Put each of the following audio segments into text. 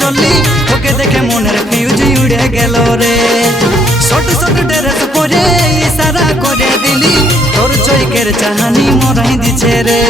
চললি তোকে দেখে মনের ফিউজি উড়ে গেল রে। ছোট ছোট ড্রেস পরে ইশারা করে দিলি, তোর চৈকের চাহানি মরাই দিছে রে।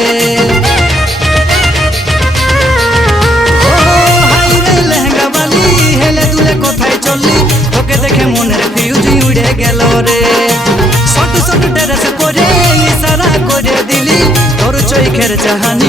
ছোট ছোট ড্রেস করে ইশারা করে দিলি, তোর চৈখের চাহানি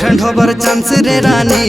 গার্লফ্রেন্ড হবার চান্স রে রানী।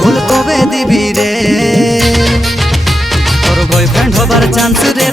ভুল কবে দিবি রে? তোর বয়ফ্রেন্ড হবার চান্স রে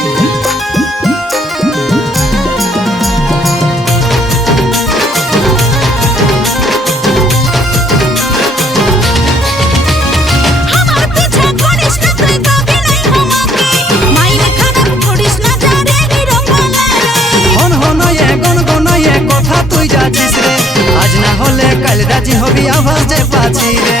হলে কাল রাজি হবি আওয়াজের পাছি রে।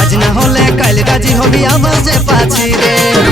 আজ না হলে কাল রাজি হবি আওয়াজে পাছি রে।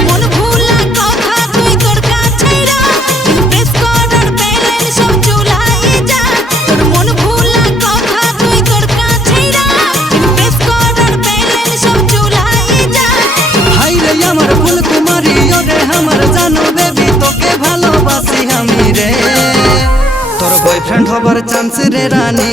হবার চান্স রে রানী।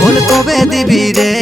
বল কবে দিবি রে?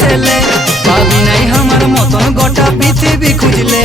ছেলে। পাবি নাই আমার মতন গোটা পৃথিবী খুঁজলে।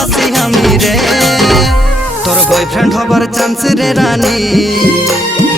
আছি আমি রে। তোর বয়ফ্রেন্ড হবার চান্স রে রানী,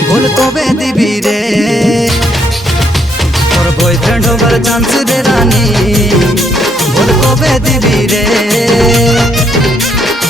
ভুল কবে দিবি রে? তোর বয়ফ্রেন্ড হবার চান্স রে রানী, ভুল কবে দিবি রে?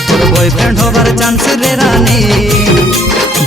তোর বয়ফ্রেন্ড হবার চান্স রে রানী,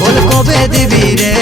ভুল কবে দিবি রে?